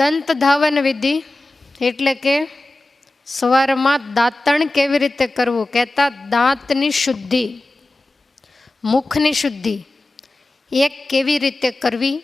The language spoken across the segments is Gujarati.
દંત ધાવન વિધિ એટલે કે સવારમાં દાંતણ કેવી રીતે કરવું? કહેતા દાંતની શુદ્ધિ, મુખની શુદ્ધિ. એ કેવી રીતે કરવી?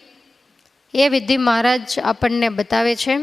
એ વિધિ મહારાજ આપણને બતાવે છે.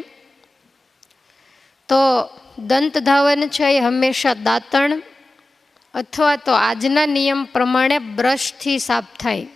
તો દંત ધાવન છે એ હંમેશા દાંતણ અથવા તો આજના નિયમ પ્રમાણે બ્રશથી સાફ થાય.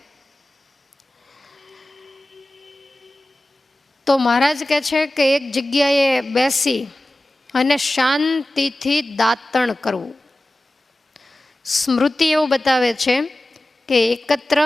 તો મહારાજ કહે છે કે એક જગ્યાએ બેસી અને શાંતિથી દાંતણ કરવું. સ્મૃતિ એવું બતાવે છે કે એકત્ર,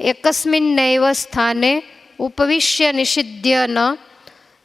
એકસ્મિન નૈવ સ્થાને ઉપવિશ્ય નિષિધ્ય ન,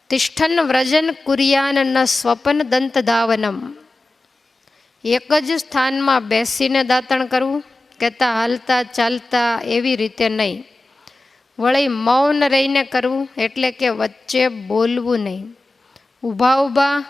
તિષ્ઠન વ્રજન કુરિયાન ન સ્વપન દંત ધાવનમ. એક જ સ્થાનમાં બેસીને દાંતણ કરવું, કહેતા હાલતા ચાલતા એવી રીતે નહીં. વળી મૌન રહીને કરવું એટલે કે વચ્ચે બોલવું નહીં. ઊભા ઊભા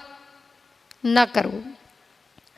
ન કરવું.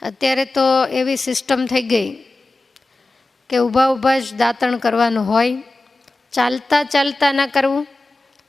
અત્યારે તો એવી સિસ્ટમ થઈ ગઈ કે ઊભા ઊભા જ દાંતણ કરવાનું હોય, ચાલતા ચાલતા ન કરવું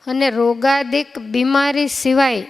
અને રોગાદિક બીમારી સિવાય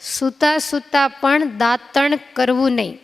સૂતા સૂતા પણ દાંતણ કરવું નહીં.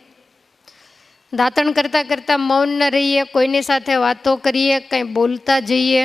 દાંતણ કરતાં કરતાં મૌન ન રહીએ, કોઈની સાથે વાતો કરીએ, કંઈ બોલતા જઈએ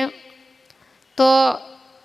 તો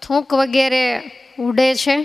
થૂંક વગેરે ઉડે છે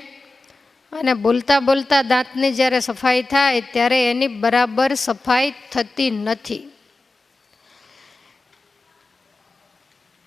અને બોલતા બોલતા દાંતની જ્યારે સફાઈ થાય ત્યારે એની બરાબર સફાઈ થતી નથી.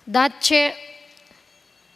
દાંત છે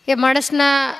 એ માણસના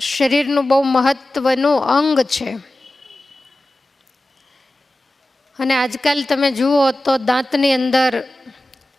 શરીરનું બહુ મહત્ત્વનું અંગ છે. અને આજકાલ તમે જુઓ તો દાંતની અંદર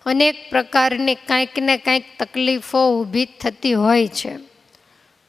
અનેક પ્રકારની કાંઈક ને કાંઈક તકલીફો ઊભી થતી હોય છે.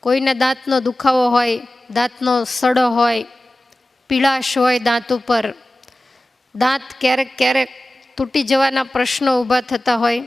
કોઈને દાંતનો દુખાવો હોય, દાંતનો સડો હોય, પીળાશ હોય દાંત ઉપર, દાંત ક્યારેક ક્યારેક તૂટી જવાના પ્રશ્નો ઊભા થતા હોય.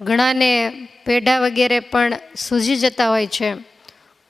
ઘણાને પેઢા વગેરે પણ સૂજી જતા હોય છે.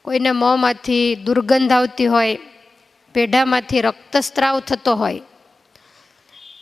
કોઈને મોંમાંથી દુર્ગંધ આવતી હોય, પેઢામાંથી રક્તસ્ત્રાવ થતો હોય.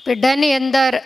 પેઢાની અંદર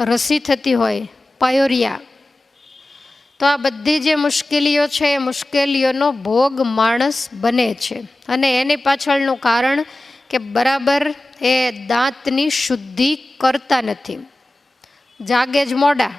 રસી થતી હોય, પાયોરિયા. તો આ બધી જે મુશ્કેલીઓ છે, એ મુશ્કેલીઓનો ભોગ માણસ બને છે. અને એની પાછળનું કારણ કે બરાબર એ દાંતની શુદ્ધિ કરતા નથી. જાગે જ મોડા.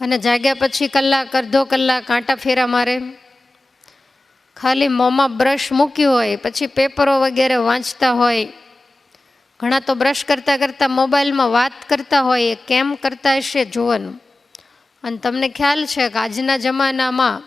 અને જાગ્યા પછી કલાક, અડધો કલાક કાંટા ફેરા મારે. ખાલી મોંમાં બ્રશ મૂક્યું હોય, પછી પેપરો વગેરે વાંચતા હોય ઘણા તો બ્રશ કરતાં કરતાં મોબાઈલમાં વાત કરતા હોય, એ કેમ કરતા હશે જોવાનું. અને તમને ખ્યાલ છે કે આજના જમાનામાં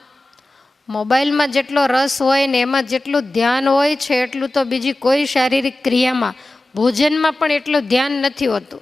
મોબાઈલમાં જેટલો રસ હોય ને એમાં જેટલું ધ્યાન હોય છે, એટલું તો બીજી કોઈ શારીરિક ક્રિયામાં, ભોજનમાં પણ એટલું ધ્યાન નથી હોતું.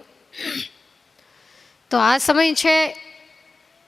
તો આ સમય છે,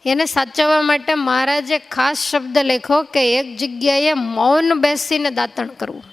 એને સાચવવા માટે મહારાજે ખાસ શબ્દ લખ્યો કે એક જગ્યાએ મૌન બેસીને દાંતણ કરવું.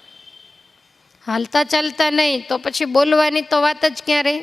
હાલતા ચાલતા નહીં, તો પછી બોલવાની તો વાત જ ક્યાં રહી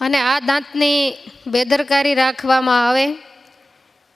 અને આ દાંતની બેદરકારી રાખવામાં આવે,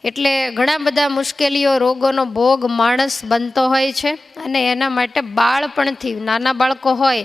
એટલે ઘણા બધા મુશ્કેલીઓ, રોગોનો ભોગ માણસ બનતો હોય છે, અને એના માટે બાળપણથી નાના બાળકો હોય,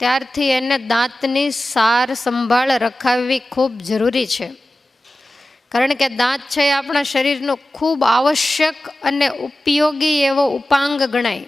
ત્યારથી એને દાંતની સાર સંભાળ રખાવવી ખૂબ જરૂરી છે. કારણ કે દાંત છે આપણા શરીરનો ખૂબ આવશ્યક અને ઉપયોગી એવો ઉપાંગ ગણાય.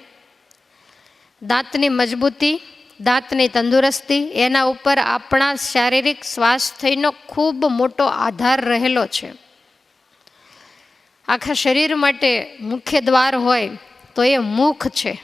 દાંતની મજબૂતી, દાંતની તંદુરસ્તી, એના ઉપર આપણા શારીરિક સ્વાસ્થ્યનો ખૂબ મોટો આધાર રહેલો છે. આખા શરીર માટે મુખ્ય દ્વાર હોય તો એ મુખ છે.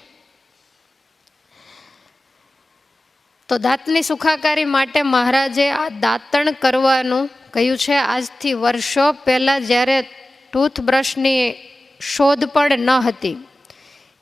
તો દાંતની સુખાકારી માટે મહારાજે આ દાંતણ કરવાનું કહ્યું છે. આજથી વર્ષો પહેલાં જ્યારે ટૂથબ્રશની શોધ પણ ન હતી.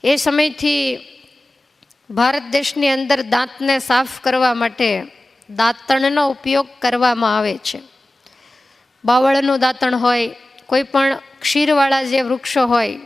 એ સમયથી ભારત દેશની અંદર દાંતને સાફ કરવા માટે દાંતણનો ઉપયોગ કરવામાં આવે છે. બાવળનું દાંતણ હોય, કોઈ પણ ક્ષીરવાળા જે વૃક્ષો હોય,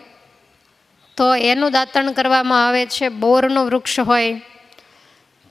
તો એનું દાંતણ કરવામાં આવે છે, બોરનું વૃક્ષ હોય,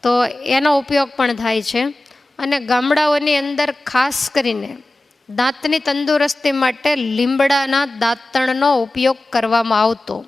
તો એનો ઉપયોગ પણ થાય છે. અને ગામડાઓની અંદર ખાસ કરીને દાંતની તંદુરસ્તી માટે લીમડાના દાંતણનો ઉપયોગ કરવામાં આવતો.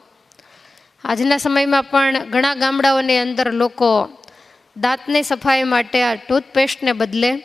આજના સમયમાં પણ ઘણા ગામડાઓની અંદર લોકો દાંતની સફાઈ માટે આ ટૂથપેસ્ટને બદલે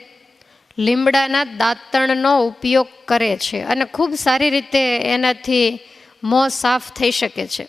લીમડાના દાંતણનો ઉપયોગ કરે છે અને ખૂબ સારી રીતે એનાથી મોં સાફ થઈ શકે છે.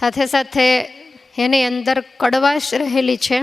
સાથે સાથે એની અંદર કડવાશ રહેલી છે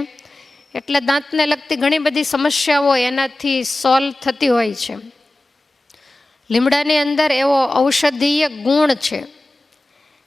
એટલે દાંતને લગતી ઘણી બધી સમસ્યાઓ એનાથી સોલ્વ થતી હોય છે. લીમડાની અંદર એવો ઔષધીય ગુણ છે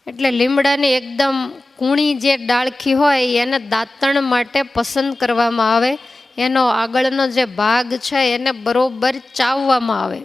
એટલે લીમડાની એકદમ કૂણી જે ડાળખી હોય એને દાંતણ માટે પસંદ કરવામાં આવે. એનો આગળનો જે ભાગ છે એને બરોબર ચાવવામાં આવે.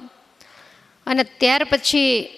અને ત્યાર પછી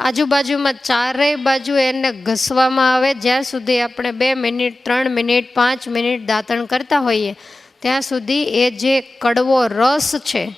આજુબાજુમાં ચારેય બાજુ એને ઘસવામાં આવે. જ્યાં સુધી આપણે બે મિનિટ, ત્રણ મિનિટ, પાંચ મિનિટ દાંતણ કરતા હોઈએ, ત્યાં સુધી એ જે કડવો રસ છે,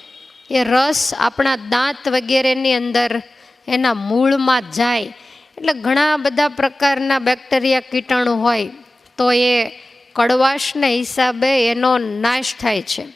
એ રસ આપણા દાંત વગેરેની અંદર એના મૂળમાં જાય. એટલે ઘણા બધા પ્રકારના બેક્ટેરિયા કીટાણુ હોય તો એ કડવાશના હિસાબે એનો નાશ થાય છે.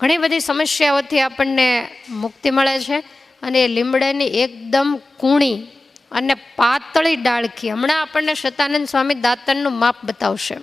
ઘણી બધી સમસ્યાઓથી આપણને મુક્તિ મળે છે અને એ લીમડાની એકદમ કૂણી અને પાતળી ડાળખી. હમણાં આપણને શતાનંદ સ્વામી દાંતનનું માપ બતાવશે.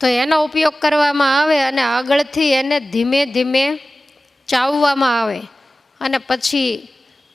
તો એનો ઉપયોગ કરવામાં આવે અને આગળથી એને ધીમે ધીમે ચાવવામાં આવે અને પછી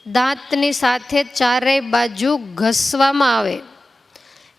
દાંતની સાથે ચારેય બાજુ ઘસવામાં આવે.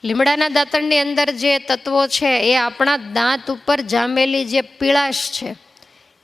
લીમડાના દાંતણની અંદર જે તત્વો છે, એ આપણા દાંત ઉપર જામેલી જે પીળાશ છે,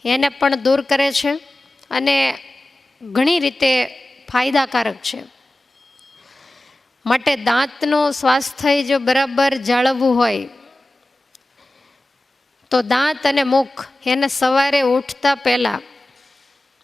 એને પણ દૂર કરે છે અને ઘણી રીતે ફાયદાકારક છે. માટે દાંતનું સ્વાસ્થ્ય જો બરાબર જાળવવું હોય, તો દાંત અને મુખ એને સવારે ઉઠતા પહેલાં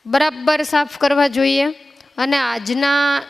બરાબર સાફ કરવા જોઈએ. અને આજના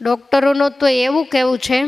ડૉક્ટરોનું તો એવું કહેવું છે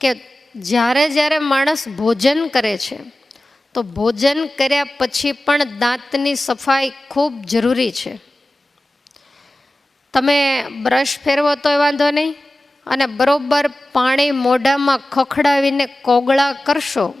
કે જ્યારે જ્યારે માણસ ભોજન કરે છે, તો ભોજન કર્યા પછી પણ દાંતની સફાઈ ખૂબ જરૂરી છે. તમે બ્રશ ફેરવો તોય વાંધો નહીં અને બરોબર પાણી મોઢામાં ખખડાવીને કોગળા કરશો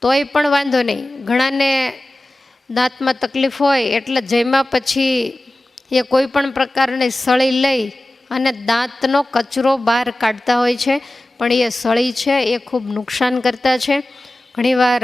તોય પણ વાંધો નહીં. ઘણાને દાંતમાં તકલીફ હોય એટલે જેમાં પછી એ કોઈ પણ પ્રકારની સળી લઈ અને દાંતનો કચરો બહાર કાઢતા હોય છે, પણ એ સળી છે, એ ખૂબ નુકસાન કરતા છે. ઘણીવાર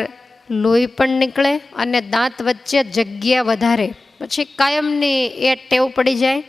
લોહી પણ નીકળે અને દાંત વચ્ચે જગ્યા વધારે. પછી કાયમની એ ટેવ પડી જાય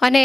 અને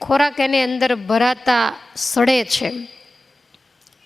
ખોરાક એની અંદર ભરાતા સડે છે.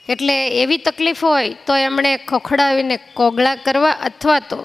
એટલે એવી તકલીફ હોય તો એમણે ખખડાવીને કોગળા કરવા અથવા તો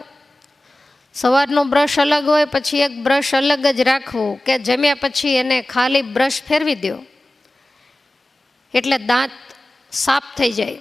સવારનો બ્રશ અલગ હોય, પછી એક બ્રશ અલગ જ રાખવું કે જમ્યા પછી એને ખાલી બ્રશ ફેરવી દો. એટલે દાંત સાફ થઈ જાય.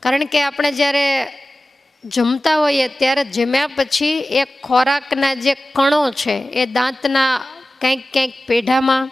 કારણ કે આપણે જ્યારે જમતા હોઈએ ત્યારે જમ્યા પછી એ ખોરાકના જે કણો છે, એ દાંતના ક્યાંક ક્યાંક પેઢામાં,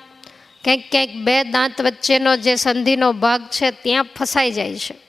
ક્યાંક ક્યાંક બે દાંત વચ્ચેનો જે સંધિનો ભાગ છે, ત્યાં ફસાઈ જાય છે.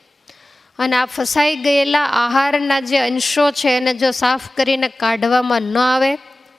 અને આ ફસાઈ ગયેલા આહારના જે અંશો છે એને જો સાફ કરીને કાઢવામાં ન આવે,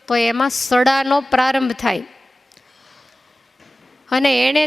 તો એમાં સડાનો પ્રારંભ થાય. અને એણે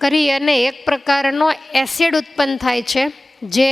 કરી અને એક પ્રકારનો એસિડ ઉત્પન્ન થાય છે, જે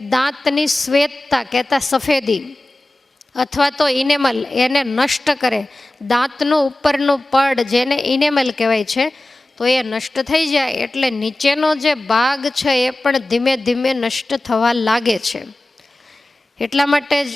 દાંતની શ્વેતતા, કહેતા સફેદી, અથવા તો ઇનેમલ એને નષ્ટ કરે. દાંતનું ઉપરનું પડ, જેને ઇનેમલ કહેવાય છે તો એ નષ્ટ થઈ જાય એટલે નીચેનો જે ભાગ છે એ પણ ધીમે ધીમે નષ્ટ થવા લાગે છે. એટલા માટે જ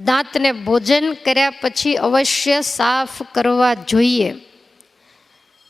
દાંતને ભોજન કર્યા પછી અવશ્ય સાફ કરવા જોઈએ.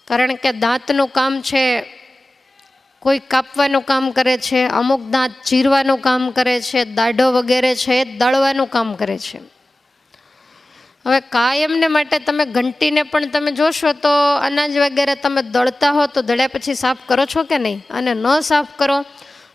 કારણ કે દાંતનું કામ છે, કોઈ કાપવાનું કામ કરે છે, અમુક દાંત ચીરવાનું કામ કરે છે, દાઢો વગેરે છે એ દળવાનું કામ કરે છે. હવે કાયમને માટે તમે ઘંટીને પણ તમે જોશો તો અનાજ વગેરે તમે દળતા હો તો દળ્યા પછી સાફ કરો છો કે નહીં? અને ન સાફ કરો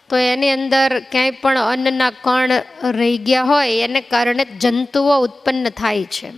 તો એની અંદર ક્યાંય પણ અન્નના કણ રહી ગયા હોય એને કારણે જંતુઓ ઉત્પન્ન થાય છે.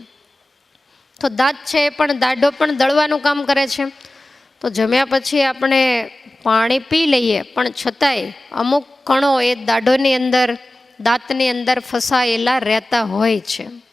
તો દાંત છે એ પણ દાઢો પણ દળવાનું કામ કરે છે. તો જમ્યા પછી આપણે પાણી પી લઈએ, પણ છતાંય અમુક કણો એ દાઢોની અંદર, દાંતની અંદર ફસાયેલા રહેતા હોય છે.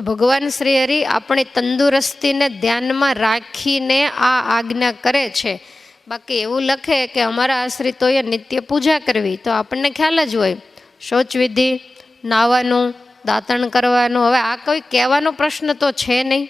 ભગવાન શ્રી હરિ આપણી તંદુરસ્તીને ધ્યાનમાં રાખીને આ આજ્ઞા કરે છે. બાકી એવું લખે કે અમારા આશ્રિતોએ નિત્ય પૂજા કરવી તો આપણને ખ્યાલ જ હોય. શૌચ વિધિ, નાવાનું, દાંતણ કરવાનું, હવે આ કોઈ કહેવાનો પ્રશ્ન તો છે નહીં.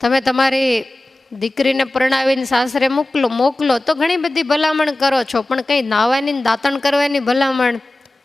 તમે તમારી દીકરીને પરણાવીને સાસરે મોકલો મોકલો તો ઘણી બધી ભલામણ કરો છો, પણ કંઈ નાવાની દાંતણ કરવાની ભલામણ?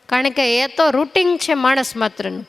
કારણ કે એ તો રૂટિન છે માણસ માત્રનું.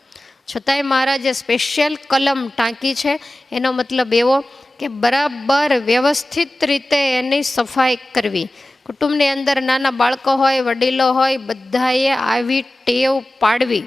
છતાંય મહારાજે સ્પેશિયલ કલમ ટાંકી છે, એનો મતલબ એવો કે બરાબર વ્યવસ્થિત રીતે એની સફાઈ કરવી. કુટુંબની અંદર નાના બાળકો હોય, વડીલો હોય, બધાએ આવી ટેવ પાડવી.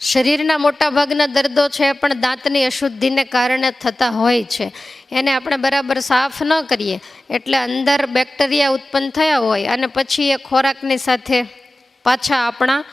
શરીરના મોટા ભાગના દર્દો છે, પણ દાંતની અશુદ્ધિને કારણે થતા હોય છે. એને આપણે બરાબર સાફ ન કરીએ, એટલે અંદર બેક્ટેરિયા ઉત્પન્ન થયા હોય અને પછી એ ખોરાકની સાથે પાછા આપણા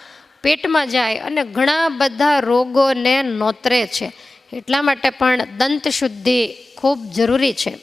પેટમાં જાય અને ઘણા બધા રોગોને નોતરે છે. એટલા માટે પણ દંત શુદ્ધિ ખૂબ જરૂરી છે.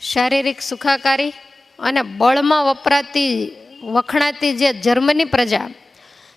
શારીરિક સુખાકારી અને બળમાં વપરાતી, વખણાતી જે જર્મની પ્રજા,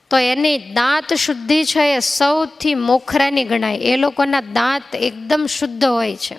તો એની દાંત શુદ્ધિ છે એ સૌથી મોખરાની ગણાય. એ લોકોના દાંત એકદમ શુદ્ધ હોય છે.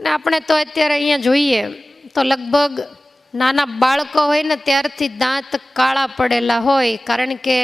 ને આપણે તો અત્યારે અહીંયા જોઈએ તો લગભગ નાના બાળકો હોય ને ત્યારથી દાંત કાળા પડેલા હોય, કારણ કે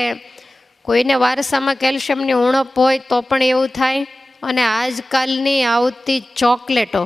કોઈને વારસામાં કેલ્શિયમની ઉણપ હોય તો પણ એવું થાય. અને આજકાલની આવતી ચોકલેટો,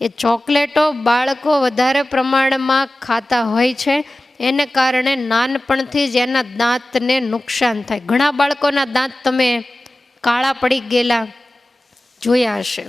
એ ચોકલેટો બાળકો વધારે પ્રમાણમાં ખાતા હોય છે. એને કારણે નાનપણથી જ એના દાંતને નુકસાન થાય. ઘણા બાળકોના દાંત તમે કાળા પડી ગયેલા જોયા હશે.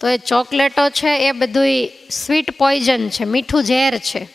તો એ ચોકલેટો છે, એ બધું સ્વીટ પોઈઝન છે, મીઠું ઝેર છે.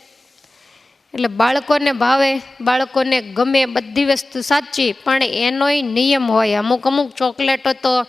એટલે બાળકોને ભાવે, બાળકોને ગમે બધી વસ્તુ સાચી, પણ એનોય નિયમ હોય. અમુક અમુક ચોકલેટો તો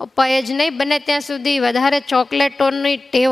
અપાય જ નહીં, બને ત્યાં સુધી વધારે ચોકલેટોની ટેવ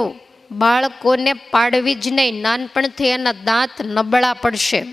બાળકોને પાડવી જ નહીં. નાનપણથી એના દાંત નબળા પડશે.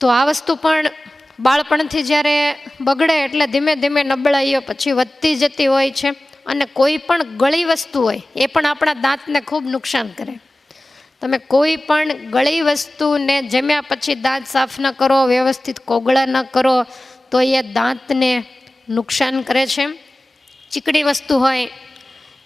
તો આ વસ્તુ પણ બાળપણથી જ્યારે બગડે એટલે ધીમે ધીમે નબળાઈઓ પછી વધતી જતી હોય છે અને કોઈ પણ ગળી વસ્તુ હોય, એ પણ આપણા દાંતને ખૂબ નુકસાન કરે. તમે કોઈ પણ ગળી વસ્તુને જમ્યા પછી દાંત સાફ ન કરો, વ્યવસ્થિત કોગળા ન કરો, તો એ દાંતને નુકસાન કરે છે. ચીકડી વસ્તુ હોય,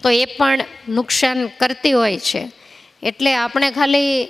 તો એ પણ નુકસાન કરતી હોય છે. એટલે આપણે ખાલી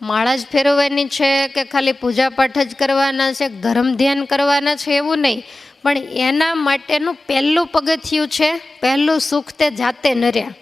માળા જ ફેરવવાની છે કે ખાલી પૂજાપાઠ જ કરવાના છે, ધર્મ ધ્યાન કરવાના છે એવું નહીં. પણ એના માટેનું પહેલું પગથિયું છે, પહેલું સુખ તે જાતે નર્યા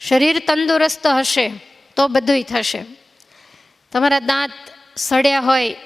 શરીર તંદુરસ્ત હશે તો બધુંય થશે. તમારા દાંત સડ્યા હોય,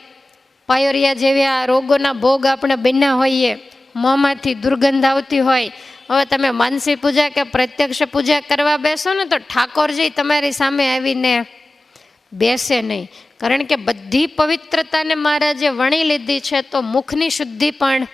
પાયોરિયા જેવા રોગોના ભોગ આપણે બન્યા હોઈએ, મોંમાંથી દુર્ગંધ આવતી હોય, હવે તમે માનસી પૂજા કે પ્રત્યક્ષ પૂજા કરવા બેસો ને તો ઠાકોરજી તમારી સામે આવીને બેસે નહીં. કારણ કે બધી પવિત્રતાને મહારાજે વણી લીધી છે, તો મુખની શુદ્ધિ પણ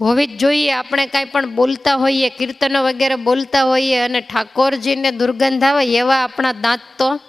હોવી જ જોઈએ. આપણે કાંઈ પણ બોલતા હોઈએ, કીર્તનો વગેરે બોલતા હોઈએ અને ઠાકોરજીને દુર્ગંધ આવે એવા આપણા દાંત તો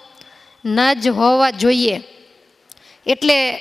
ન જ હોવા જોઈએ. એટલે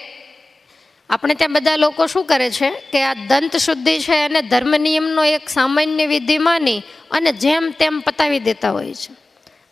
આપણે ત્યાં બધા લોકો શું કરે છે કે આ દંત શુદ્ધિ છે અને ધર્મ નિયમનો એક સામાન્ય વિધિ માની અને જેમ તેમ પતાવી દેતા હોય છે.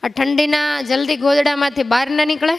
ઠંડીના જલ્દી ગોદડામાંથી બહાર ન નીકળે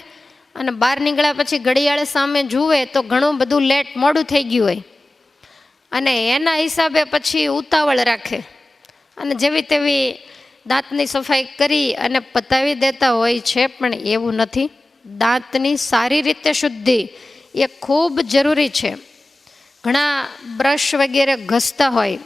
અને બહાર નીકળ્યા પછી ઘડિયાળે સામે જુએ તો ઘણું બધું લેટ મોડું થઈ ગયું હોય. અને એના હિસાબે પછી ઉતાવળ રાખે. અને જેવી તેવી દાંતની સફાઈ કરી અને પતાવી દેતા હોય છે પણ એવું નથી. દાંતની સારી રીતે શુદ્ધિ એ ખૂબ જરૂરી છે. ઘણા બ્રશ વગેરે ઘસતા હોય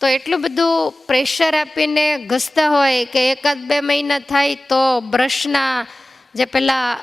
તો એટલું બધું પ્રેશર આપીને ઘસતા હોય કે એકાદ બે મહિના થાય તો બ્રશના જે પેલા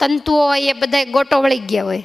તંતુઓ હોય એ બધા ગોટો વળી ગયા હોય.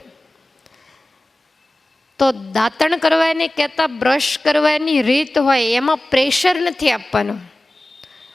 તો દાંતણ કરવાની કહેતા બ્રશ કરવાની રીત હોય એમાં પ્રેશર નથી આપવાનું.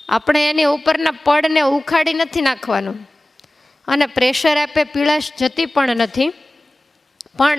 આપણે એની ઉપરના પડને ઉખાડી નથી નાખવાનું. અને પ્રેશર આપે પીળાશ જતી પણ નથી. પણ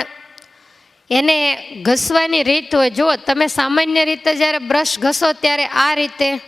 એને ઘસવાની રીત હોય. જો તમે સામાન્ય રીતે જ્યારે બ્રશ ઘસો ત્યારે આ રીતે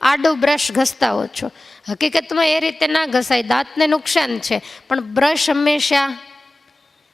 આડું બ્રશ ઘસતા હો છો. હકીકતમાં એ રીતે ના ઘસાય. દાંતને નુકસાન છે. પણ બ્રશ હંમેશા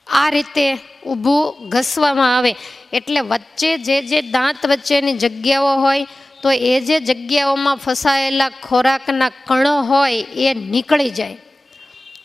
આ રીતે ઊભું ઘસવામાં આવે. એટલે વચ્ચે જે જે દાંત વચ્ચેની જગ્યાઓ હોય, તો એ જે જગ્યાઓમાં ફસાયેલા ખોરાકના કણો હોય, એ નીકળી જાય.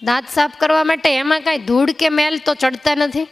દાંત સાફ કરવા માટે એમાં કાંઈ ધૂળ કે મેલ તો ચડતા નથી?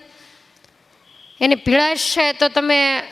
એની પીળાશ છે તો તમે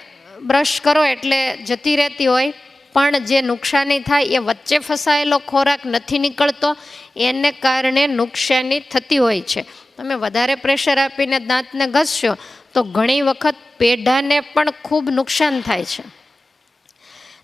બ્રશ કરો એટલે જતી રહેતી હોય. પણ જે નુકસાની થાય એ વચ્ચે ફસાયેલો ખોરાક નથી નીકળતો, એને કારણે નુકસાની થતી હોય છે. તમે વધારે પ્રેશર આપીને દાંતને ઘસશો તો ઘણી વખત પેઢાને પણ ખૂબ નુકસાન થાય છે.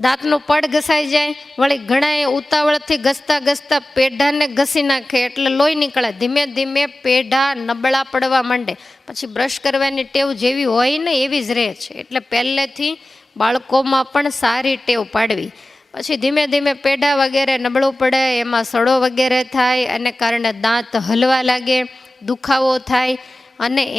દાંતનું પડ ઘસાઈ જાય, વળી ઘણા એ ઉતાવળથી ઘસતા ઘસતા પેઢાને ઘસી નાખે, એટલે લોહી નીકળે. ધીમે ધીમે પેઢા નબળા પડવા માંડે. પછી બ્રશ કરવાની ટેવ જેવી હોય ને એવી જ રહે છે. એટલે પહેલેથી બાળકોમાં પણ સારી ટેવ પાડવી. પછી ધીમે ધીમે પેઢા વગેરે નબળું પડે, એમાં સડો વગેરે થાય અને કારણે દાંત હલવા લાગે, દુખાવો થાય, અને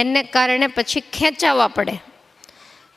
એને કારણે પછી ખેંચાવા પડે.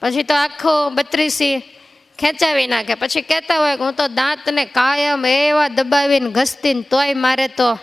પછી તો આખો બત્રીસી ખેંચાવી નાખે. પછી કહેતા હોય કે હું તો દાંતને કાયમ એવા દબાવીને ઘસતીને તોય મારે તો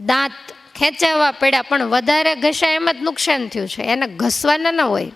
દાંત ખેંચાવા પડ્યા. પણ વધારે ઘસ્યા એમ જ નુકસાન થયું છે. એને ઘસવાના ન હોય.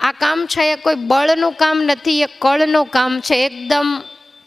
આ કામ છે, એ કોઈ બળનું કામ નથી, એ કળનું કામ છે. એકદમ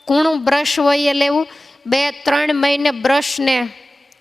કૂણું બ્રશ હોય એ લેવું, બે ત્રણ મહિને બ્રશને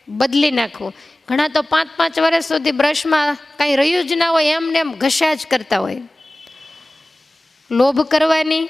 બદલી નાખવું. ઘણા તો પાંચ પાંચ વર્ષ સુધી બ્રશમાં કાંઈ રહ્યું જ ના હોય, એમને એમ ઘસ્યા જ કરતા હોય. લોભ કરવાની,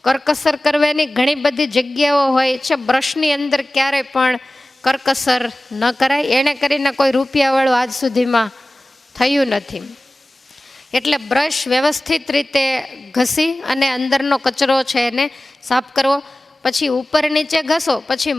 કરકસર કરવાની ઘણી બધી જગ્યાઓ હોય છે. બ્રશની અંદર ક્યારેય પણ કરકસર ન કરાય. એણે કરીને કોઈ રૂપિયાવાળું આજ સુધીમાં થયું નથી. એટલે બ્રશ વ્યવસ્થિત રીતે ઘસી અને અંદરનો કચરો છે એને સાફ કરવો. પછી ઉપર નીચે ઘસો, પછી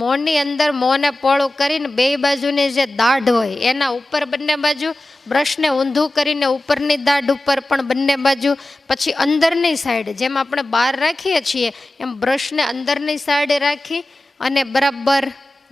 મોંની અંદર મોંને પોળું કરીને બે બાજુની જે દાઢ હોય, એના ઉપર બંને બાજુ બ્રશને ઊંધું કરીને ઉપરની દાઢ ઉપર પણ બંને બાજુ, પછી અંદરની સાઈડ જેમ આપણે બહાર રાખીએ છીએ, એમ બ્રશને અંદરની સાઈડે રાખી અને બરાબર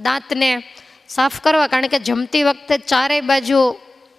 દાંતને સાફ કરવા, કારણ કે જમતી વખતે ચારેય બાજુ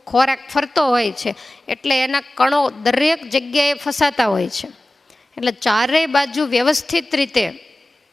ખોરાક ફરતો હોય છે, એટલે એના કણો દરેક જગ્યાએ ફસાતા હોય છે. એટલે ચારેય બાજુ વ્યવસ્થિત રીતે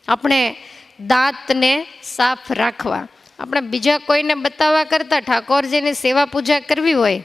આપણે દાંતને સાફ રાખવા. આપણે બીજા કોઈને બતાવવા કરતાં ઠાકોરજીની સેવા પૂજા કરવી હોય,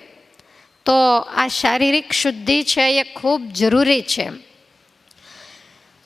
તો આ શારીરિક શુદ્ધિ છે એ ખૂબ જરૂરી છે.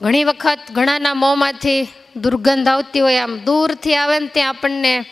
ઘણી વખત ઘણાના મોંમાંથી દુર્ગંધ આવતી હોય, આમ દૂરથી આવે ને ત્યાં આપણને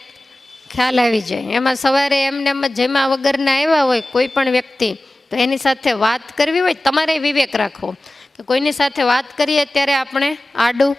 ખ્યાલ આવી જાય. એમાં સવારે એમને એમ જેમાં વગરના આવ્યા હોય કોઈ પણ વ્યક્તિ, તો એની સાથે વાત કરવી હોય, તમારે વિવેક રાખવો. કે કોઈની સાથે વાત કરીએ ત્યારે આપણે આડું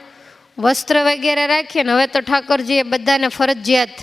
વસ્ત્ર વગેરે રાખીએ ને હવે તો ઠાકોરજીએ બધાને ફરજિયાત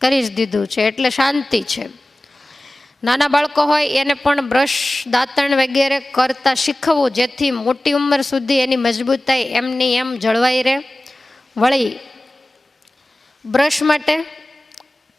કરી જ દીધું છે, એટલે શાંતિ છે. નાના બાળકો હોય એને પણ બ્રશ, દાંતણ વગેરે કરતાં શીખવવું, જેથી મોટી ઉંમર સુધી એની મજબૂતાઈ એમની એમ જળવાઈ રહે, વળી. બ્રશ માટે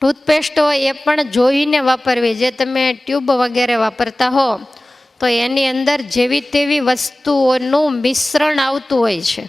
ટૂથપેસ્ટ હોય એ પણ જોઈને વાપરવી, જે તમે ટ્યુબ વગેરે વાપરતા હો, તો એની અંદર જેવી તેવી વસ્તુઓનું મિશ્રણ આવતું હોય છે.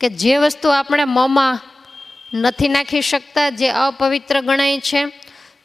કે જે વસ્તુ આપણે મોંમાં નથી નાખી શકતા, જે અપવિત્ર ગણાય છે,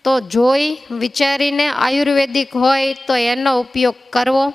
તો જોઈ વિચારીને આયુર્વેદિક હોય તો એનો ઉપયોગ કરવો.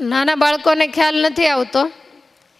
નાના બાળકોને ખ્યાલ નથી આવતો,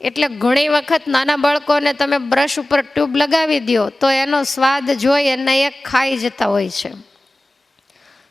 એટલે ઘણી વખત નાના બાળકોને તમે બ્રશ ઉપર ટ્યુબ લગાવી દો, તો એનો સ્વાદ જોઈ અને એ ખાઈ જતા હોય છે.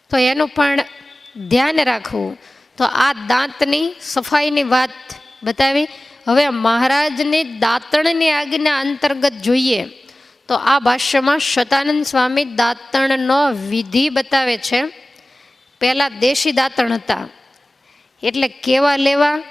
તો એનું પણ ધ્યાન રાખવું. તો આ દાંતની સફાઈની વાત બતાવી. હવે મહારાજની દાંતણની આજ્ઞા અંતર્ગત જોઈએ તો આ ભાષ્યમાં શતાનંદ સ્વામી દાંતણનો વિધિ બતાવે છે. પહેલાં દેશી દાંતણ હતા. એટલે કેવા લેવા,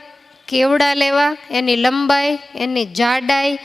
કેવડા લેવા, એની લંબાઈ, એની જાડાઈ,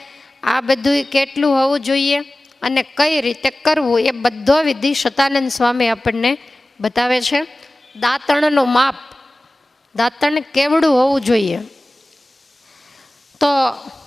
આ બધું કેટલું હોવું જોઈએ અને કઈ રીતે કરવું એ બધો વિધિ શતાનંદ સ્વામી આપણને બતાવે છે. દાંતણનું માપ, દાંતણ કેવડું હોવું જોઈએ? તો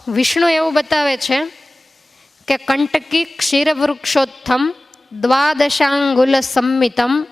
વિષ્ણુ એવું બતાવે છે કે કંટકી ક્ષીરવૃક્ષોત્થમ દ્વાદશાંગુલ સંમિતમ,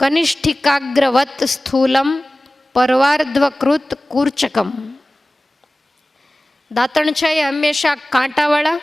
કનિષ્ઠિકાગ્રવત સ્થૂલમ, પરવાર્ધ્વકૃત કૂર્ચકમ. દાંતણ છે એ હંમેશા કાંટાવાળા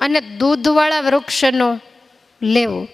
અને દૂધવાળા વૃક્ષનું લેવું.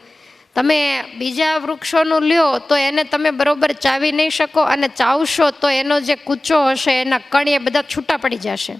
તમે બીજા વૃક્ષોનું લ્યો તો એને તમે બરોબર ચાવી નહીં શકો અને ચાવશો તો એનો જે કૂચો હશે, એના કણ એ બધા છૂટા પડી જશે.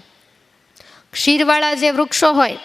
ક્ષીરવાળા જે વૃક્ષો હોય,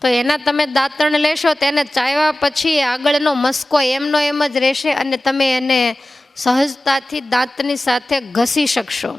તો એના તમે દાંતણ લેશો તેને ચાવ્યા પછી આગળનો મસ્કો એમનો એમ જ રહેશે અને તમે એને સહજતાથી દાંતની સાથે ઘસી શકશો.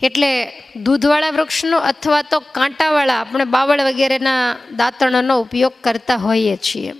એટલે દૂધવાળા વૃક્ષનો અથવા તો કાંટાવાળા, આપણે બાવળ વગેરેના દાંતણનો ઉપયોગ કરતા હોઈએ છીએ.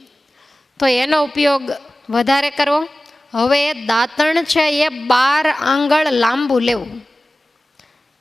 તો એનો ઉપયોગ વધારે કરવો. હવે એ દાંતણ છે એ બાર આંગળ લાંબુ લેવું.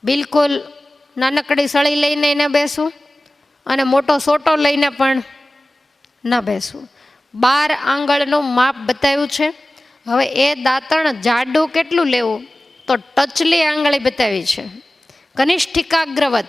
બિલકુલ નાનકડી સળી લઈને ન બેસવું અને મોટો સોટો લઈને પણ ન બેસવું. બાર આંગળનું માપ બતાવ્યું છે. હવે એ દાંતણ જાડું કેટલું લેવું? તો ટચલી આંગળી બતાવી છે. કનિષ્ઠિકાગ્રવત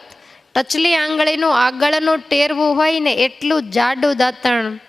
ટચલી આંગળીનું આગળનું ટેરવું હોય ને એટલું જાડું દાંતણ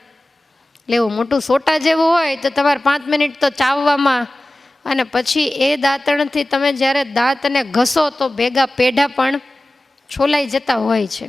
લેવું મોટું સોટા જેવું હોય તો તમારે પાંચ મિનિટ તો ચાવવામાં. અને પછી એ દાંતણથી તમે જ્યારે દાંતને ઘસો તો ભેગા પેઢા પણ છોલાઈ જતા હોય છે.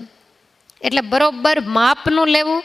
એટલે બરોબર માપનું લેવું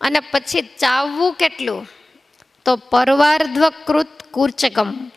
અને પછી ચાવવું કેટલું? તો પરવાર્ધ્વકૃત કુર્ચકમ.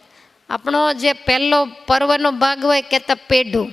આપણો જે પહેલો પર્વનો ભાગ હોય કે તો પેઢું.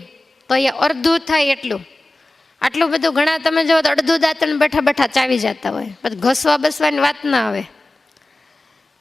તો એ અડધું થાય એટલું. આટલું બધું ઘણા તમે જો અડધું દાંતણ બેઠા બેઠા ચાવી જતા હોય પછી ઘસવા બસવાની વાત ના આવે.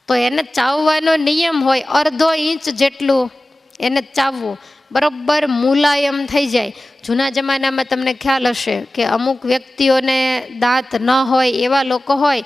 તો એને ચાવવાનો નિયમ હોય, અડધો ઇંચ જેટલું એને ચાવવું. બરોબર મુલાયમ થઈ જાય. જૂના જમાનામાં તમને ખ્યાલ હશે કે અમુક વ્યક્તિઓને દાંત ન હોય એવા લોકો હોય,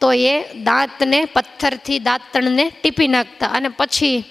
તો એ દાંતને, પથ્થરથી દાંતણને ટીપી નાખતા અને પછી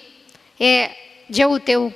એ જેવું તેવું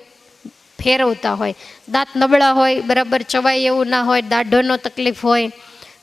ફેરવતા હોય. દાંત નબળા હોય, બરાબર ચવાય એવું ના હોય, દાઢોનો તકલીફ હોય.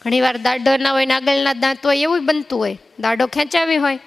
ઘણીવાર દાઢો ના હોય ને આગળના દાંત હોય એવું બનતું હોય. દાઢો ખેંચાવી હોય.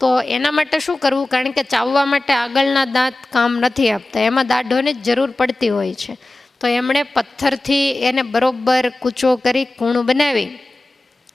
તો એના માટે શું કરવું? કારણ કે ચાવવા માટે આગળના દાંત કામ નથી આપતા. એમાં દાઢોની જ જરૂર પડતી હોય છે. તો એમણે પથ્થરથી એને બરોબર કૂચો કરી કૂણું બનાવી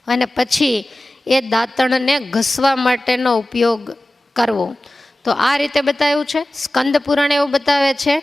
અને પછી એ દાંતણને ઘસવા માટેનો ઉપયોગ કરવો. તો આ રીતે બતાવ્યું છે. સ્કંદ પુરાણ એવું બતાવે છે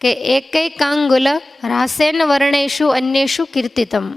કે એકૈક આંગુલ રાસેન વર્ણેશુ અન્યેશુ કીર્તિતમ.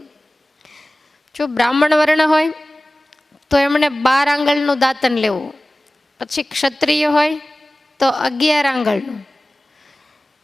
જો બ્રાહ્મણ વર્ણ હોય, તો એમણે બાર આંગળનું દાંતન લેવું. પછી ક્ષત્રિય હોય, તો અગિયાર આંગળનું.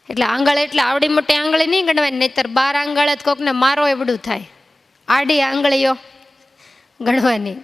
એટલે આંગળ એટલે આવડી મોટી આંગળી નહીં ગણવાની નહીતર બાર આંગળ જ કોકને મારો એવડું થાય. આડી આંગળીઓ ગણવાની.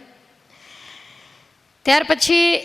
ત્યાર પછી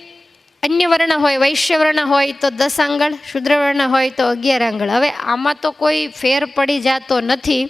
અન્ય વર્ણ હોય વૈશ્ય વર્ણ હોય તો દસ આંગળ શુદ્ર વર્ણ હોય તો અગિયાર આંગળ. હવે આમાં તો કોઈ ફેર પડી જાતો નથી,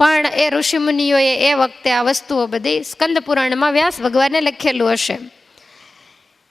પણ એ ઋષિમુનિઓએ એ વખતે આ વસ્તુઓ બધી સ્કંદ પુરાણમાં વ્યાસ ભગવાને લખેલું હશે.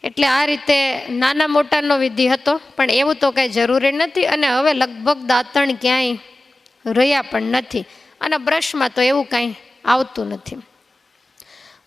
એટલે આ રીતે નાના મોટાનો વિધિ હતો, પણ એવું તો કંઈ જરૂરી નથી અને હવે લગભગ દાંતણ ક્યાંય રહ્યા પણ નથી અને બ્રશમાં તો એવું કાંઈ આવતું નથી.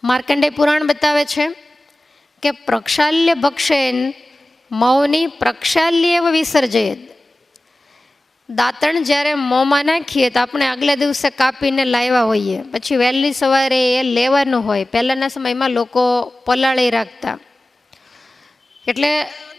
માર્કંડેય પુરાણ બતાવે છે કે પ્રક્ષાલ્ય ભક્ષેન મૌની પ્રક્ષાલ્ય એવ વિસર્જયત દાંતણ જ્યારે મોંમાં નાખીએ તો આપણે આગલા દિવસે કાપીને લાવ્યા હોઈએ. પછી વહેલી સવારે એ લેવાનું હોય. પહેલાંના સમયમાં લોકો પલાળી રાખતા. એટલે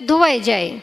ધોવાઈ જાય.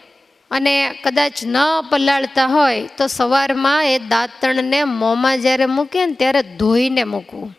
અને કદાચ ન પલાળતા હોય તો સવારમાં એ દાંતણને મોંમાં જ્યારે મૂકે ને ત્યારે ધોઈને મૂકવું.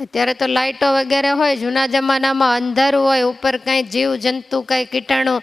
અત્યારે તો લાઇટો વગેરે હોય, જૂના જમાનામાં અંધારું હોય, ઉપર કાંઈ જીવ, જંતુ, કાંઈ કીટાણુ,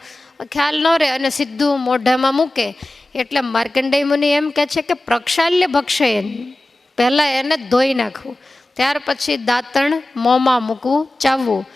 ખ્યાલ ન રહે અને સીધું મોઢામાં મૂકે. એટલે માર્કંડેય મુનિ એમ કહે છે કે પ્રક્ષાલ્ય ભક્ષયન પહેલાં એને ધોઈ નાખવું, ત્યાર પછી દાંતણ મોંમાં મૂકવું, ચાવવું.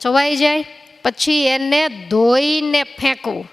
ચવાઈ જાય, પછી એને ધોઈને ફેંકવું.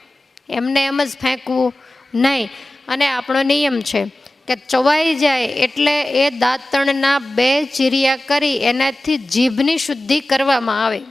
એમને એમ જ ફેંકવું નહીં. અને આપણો નિયમ છે કે ચવાઈ જાય એટલે એ દાંતણના બે ચીરિયા કરી એનાથી જીભની શુદ્ધિ કરવામાં આવે.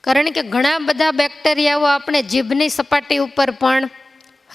કારણ કે ઘણા બધા બેક્ટેરિયાઓ આપણે જીભની સપાટી ઉપર પણ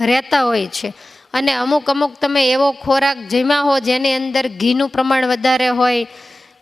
રહેતા હોય છે. અને અમુક અમુક તમે એવો ખોરાક જમ્યા હો જેની અંદર ઘીનું પ્રમાણ વધારે હોય,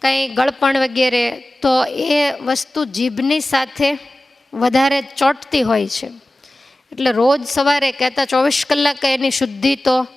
કંઈ ગળપણ વગેરે, તો એ વસ્તુ જીભની સાથે વધારે ચોંટતી હોય છે. એટલે રોજ સવારે કહેતા ચોવીસ કલાક એની શુદ્ધિ તો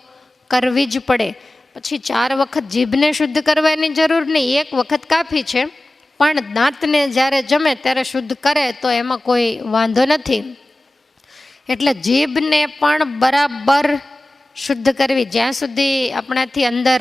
કરવી જ પડે. પછી ચાર વખત જીભને શુદ્ધ કરવાની જરૂર નહીં, એક વખત કાફી છે. પણ દાંતને જ્યારે જમે ત્યારે શુદ્ધ કરે તો એમાં કોઈ વાંધો નથી. એટલે જીભને પણ બરાબર શુદ્ધ કરવી. જ્યાં સુધી આપણાથી અંદર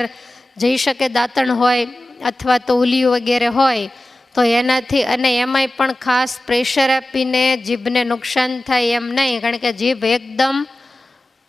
જઈ શકે દાંતણ હોય અથવા તો ઉલી વગેરે હોય, તો એનાથી અને એમાંય પણ ખાસ પ્રેશર આપીને જીભને નુકસાન થાય એમ નહીં. કારણ કે જીભ એકદમ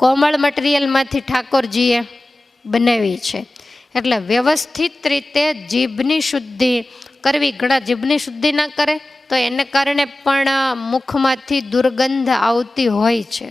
કોમળ મટીરિયલમાંથી ઠાકોરજીએ બનાવી છે. એટલે વ્યવસ્થિત રીતે જીભની શુદ્ધિ કરવી, ઘણા જીભની શુદ્ધિ ના કરે, તો એને કારણે પણ મુખમાંથી દુર્ગંધ આવતી હોય છે.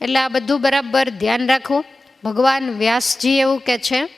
એટલે આ બધું બરાબર ધ્યાન રાખવું. ભગવાન વ્યાસજી એવું કે છે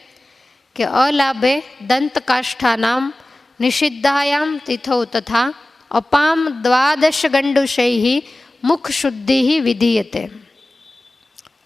કે, અલાભે દંતકાષ્ઠાનામ નિષિદ્ધાયામ તિથૌ તથા અપામ દ્વાદશ ગંડુશૈ મુખ શુદ્ધિ વિધીયતે.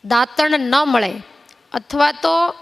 દાંતણ ન મળે. અથવા તો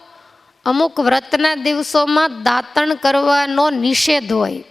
અમુક વ્રતના દિવસોમાં દાંતણ કરવાનો નિષેધ હોય.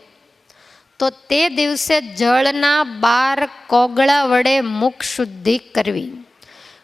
તો તે દિવસે જળના બાર કોગળા વડે મુખ શુદ્ધિ કરવી.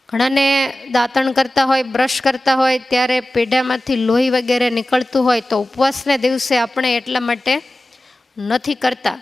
ઘણાને દાંતણ કરતા હોય, બ્રશ કરતા હોય, ત્યારે પેઢામાંથી લોહી વગેરે નીકળતું હોય, તો ઉપવાસને દિવસે આપણે એટલા માટે નથી કરતા.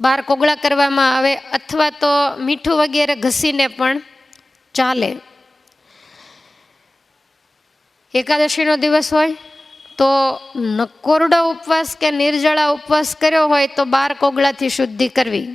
બહાર કોગળા કરવામાં આવે, અથવા તો મીઠું વગેરે ઘસીને પણ ચાલે. એકાદશીનો દિવસ હોય તો નકોરડો ઉપવાસ કે નિર્જળા ઉપવાસ કર્યો હોય તો બાર કોગળાથી શુદ્ધિ કરવી.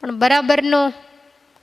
પણ બરાબરનું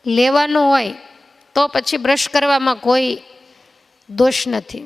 લેવાનું હોય તો પછી બ્રશ કરવામાં કોઈ દોષ નથી.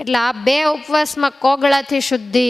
એટલે આ બે ઉપવાસમાં કોગળાથી શુદ્ધિ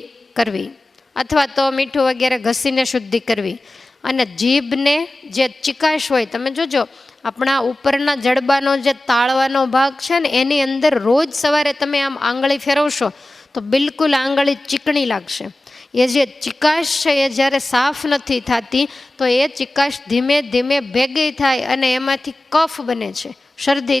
કરવી અથવા તો મીઠું વગેરે ઘસીને શુદ્ધિ કરવી. અને જીભને જે ચિકાશ હોય, તમે જોજો આપણા ઉપરના જડબાનો જે તાળવાનો ભાગ છે ને, એની અંદર રોજ સવારે તમે આમ આંગળી ફેરવશો તો બિલકુલ આંગળી ચીકણી લાગશે. એ જે ચિકાશ છે, એ જ્યારે સાફ નથી થતી, તો એ ચિકાશ ધીમે ધીમે ભેગી થાય અને એમાંથી કફ બને છે. શરદી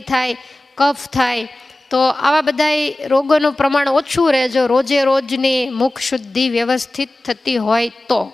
થાય, કફ થાય, તો આવા બધા રોગોનું પ્રમાણ ઓછું રહે જો રોજે રોજની મુખ શુદ્ધિ વ્યવસ્થિત થતી હોય તો.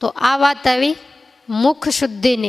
તો આ વાત આવી મુખ શુદ્ધિની.